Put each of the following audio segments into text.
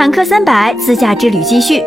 坦克三百自驾之旅继续。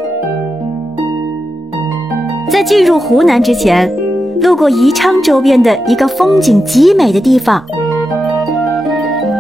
在进入湖南之前，路过宜昌周边的一个风景极美的地方，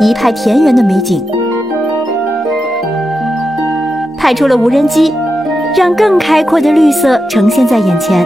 一派田园的美景。派出了无人机，让更开阔的绿色呈现在眼前。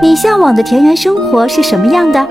你向往的田园生活是什么样的？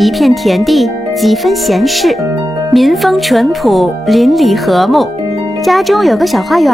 一片田地，几分闲适，民风淳朴，邻里和睦。家中有个小花园，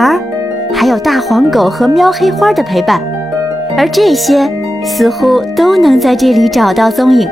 还有大黄狗和喵黑花的陪伴，而这些似乎都能在这里找到踪影。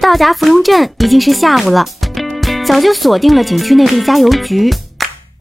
到达芙蓉镇已经是下午了，早就锁定了景区内的一家邮局，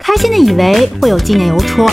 开心的以为会有纪念邮戳，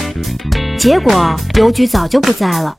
结果邮局早就不在了。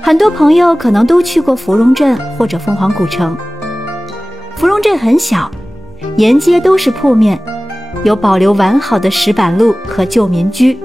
很多朋友可能都去过芙蓉镇或者凤凰古城。芙蓉镇很小，沿街都是铺面，有保留完好的石板路和旧民居。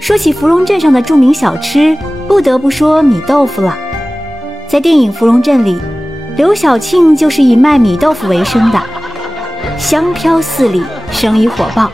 说起芙蓉镇上的著名小吃，不得不说米豆腐了。在电影《芙蓉镇》里，刘晓庆就是以卖米豆腐为生的，香飘四里，生意火爆。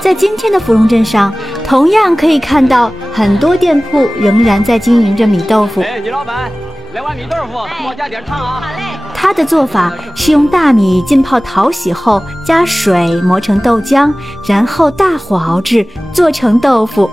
在今天的芙蓉镇上，同样可以看到很多店铺仍然在经营着米豆腐。哎，女老板，来碗米豆腐，多加点汤啊！好嘞。它的做法是用大米浸泡淘洗后，加水磨成豆浆，然后大火熬制，做成豆腐。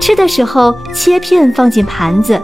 吃的时候切片放进盘子，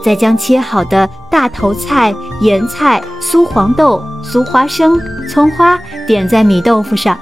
再将切好的大头菜、盐菜、酥黄豆、酥花生、葱花点在米豆腐上，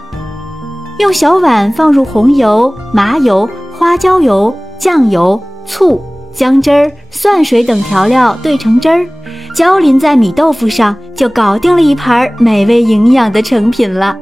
用小碗放入红油、麻油、花椒油、酱油、醋、姜汁儿、蒜水等调料兑成汁儿。浇淋在米豆腐上，就搞定了一盘美味营养的成品了。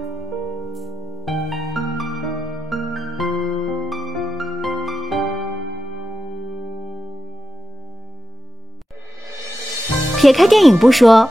撇开电影不说，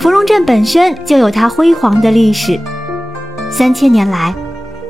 芙蓉镇本身就有它辉煌的历史。三千年来，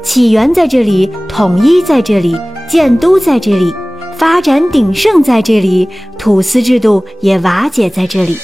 起源在这里，统一在这里，建都在这里。发展鼎盛在这里，土司制度也瓦解在这里。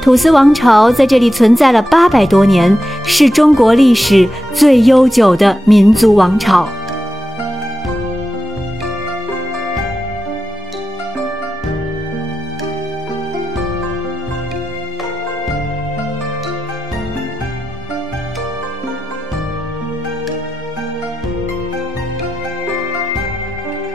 土司王朝在这里存在了八百多年，是中国历史最悠久的民族王朝。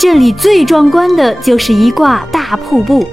这里最壮观的就是一挂大瀑布，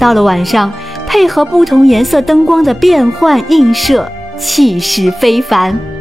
到了晚上，配合不同颜色灯光的变幻映射，气势非凡。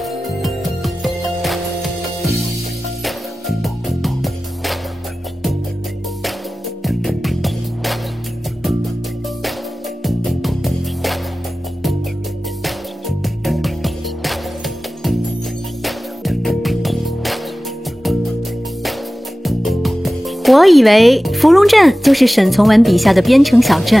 我以为芙蓉镇就是沈从文笔下的边城小镇，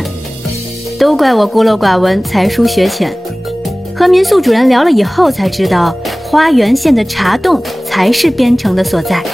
都怪我孤陋寡闻，才疏学浅。和民宿主人聊了以后，才知道花垣县的茶洞才是边城的所在。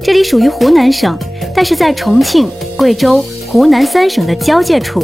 这里属于湖南省，但是在重庆、贵州、湖南三省的交界处。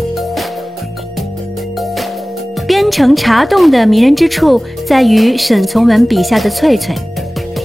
边城茶洞的迷人之处在于沈从文笔下的翠翠，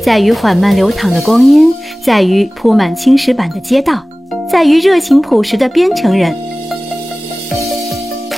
在于缓慢流淌的光阴，在于铺满青石板的街道，在于热情朴实的边城人。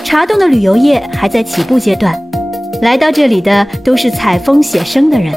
茶洞的旅游业还在起步阶段。来到这里的都是采风写生的人，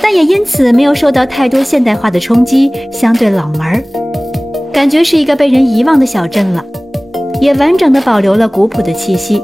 但也因此没有受到太多现代化的冲击，相对冷门儿，感觉是一个被人遗忘的小镇了，也完整的保留了古朴的气息。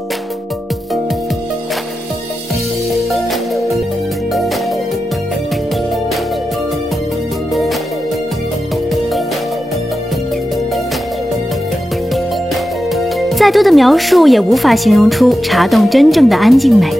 多的描述也无法形容出茶洞真正的安静美。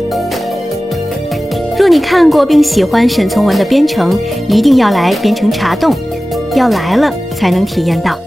若你看过并喜欢沈从文的《边城》，一定要来边城茶洞，要来了才能体验到。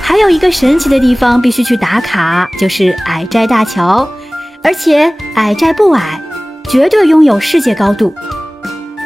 还有一个神奇的地方必须去打卡，就是矮寨大桥。而且矮寨不矮，绝对拥有世界高度。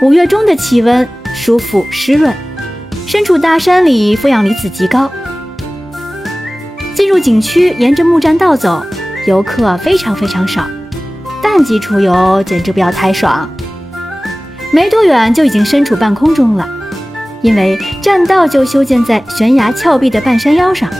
五月中的气温舒服湿润，身处大山里，负氧离子极高。进入景区，沿着木栈道走，游客非常非常少，淡季出游简直不要太爽。没多远就已经身处半空中了，因为栈道就修建在悬崖峭壁的半山腰上，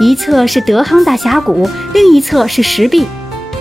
一侧是德夯大峡谷，另一侧是石壁。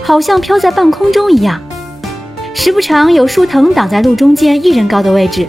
好像飘在半空中一样，时不常有树藤挡在路中间一人高的位置，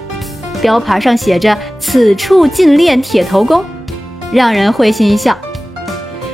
标牌上写着“此处禁练铁头功”，让人会心一笑。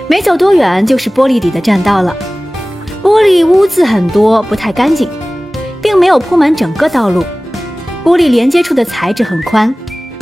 没走多远就是玻璃底的栈道了，玻璃污渍很多，不太干净，并没有铺满整个道路。玻璃连接处的材质很宽，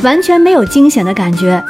完全没有惊险的感觉，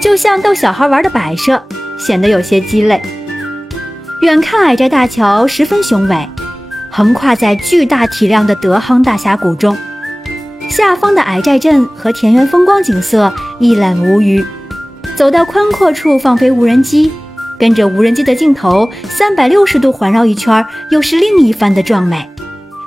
就像逗小孩玩的摆设，显得有些鸡肋。远看矮寨大桥十分雄伟，横跨在巨大体量的德夯大峡谷中。下方的矮寨镇和田园风光景色一览无余。走到宽阔处放飞无人机，跟着无人机的镜头三百六十度环绕一圈，又是另一番的壮美。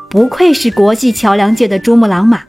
不愧是国际桥梁界的珠穆朗玛，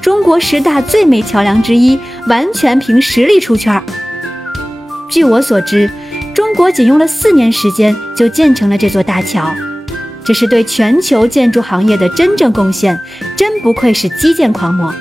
中国十大最美桥梁之一，完全凭实力出圈。据我所知。中国仅用了四年时间就建成了这座大桥，这是对全球建筑行业的真正贡献，真不愧是基建狂魔。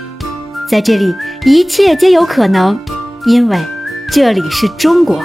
在这里，一切皆有可能，因为这里是中国。